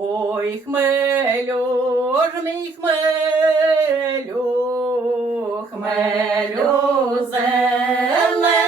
Ой, хмелю, ж мій хмелю, хмелю зелененький,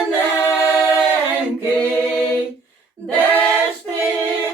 де ж ти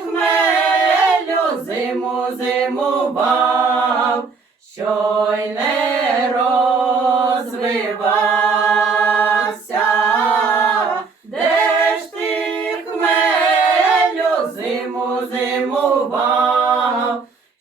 хмелю зиму зимував, що й не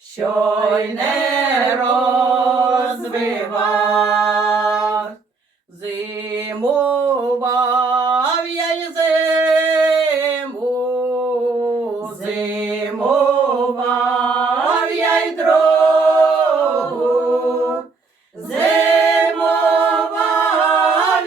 що й не розвивав. Зимував я й зиму, зимував я й другу, зимував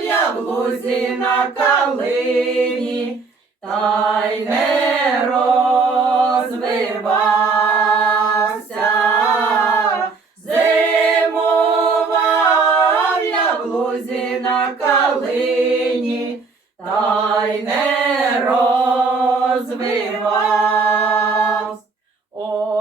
я в лузі на калині, та не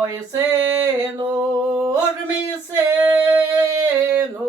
Ой, сину, ж мій сину,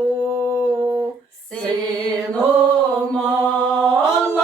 сину молоденький,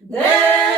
де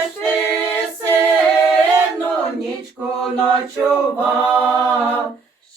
ж ти, сину, нічку ночував,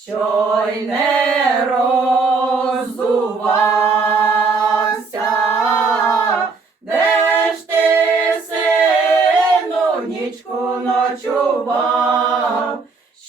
що й не роззувався,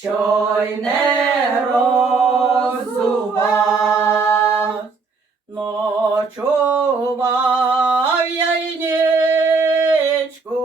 що й не роззував. Ночував я й нічку,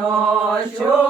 ночував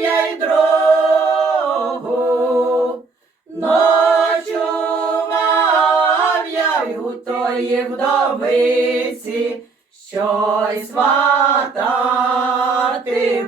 я й другу, ночував я й у тої вдовиці, що й сватати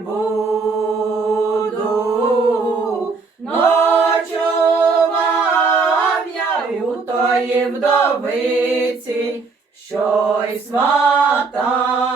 буду. Вдовиці, що й сватати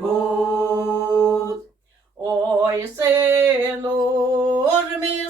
буд. Ой, сину, ж мій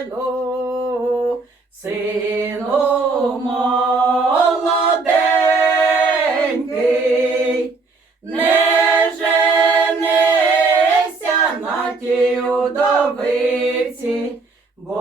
сину, сину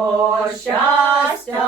бо щастя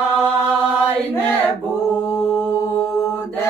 й не буде.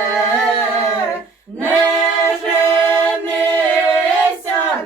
Не женися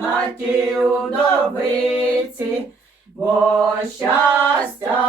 на тій удовиці, бо щастя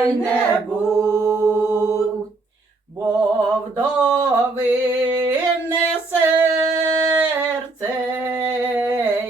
й не буде. Бо вдовинне серце,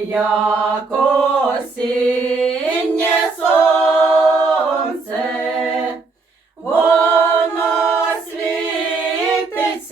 як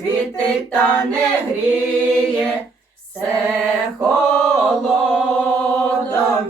світить, та не гріє, все холодом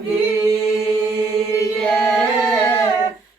віє.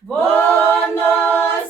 Воно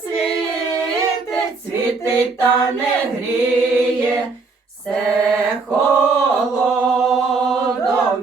світить, світить та не гріє, все холодом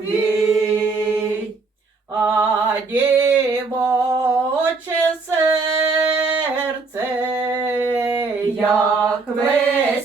віє. А дівоче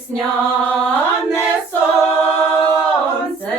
весняне сонце,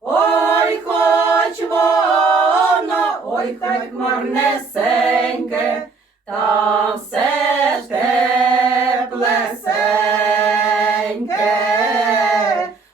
ой, хоч воно, ой, хай хмарнесеньке, та все ж теплесеньке.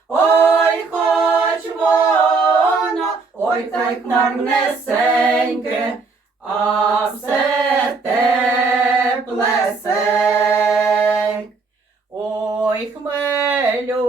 Ой, хоч воно, ой, та й а все Ой, хмелю,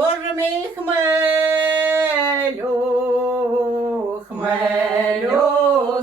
ж мій хмелю, хмелю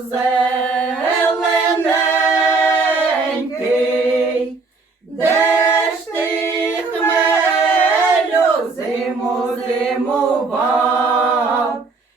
зелененький, де ж ти хмелю зиму зимував,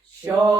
що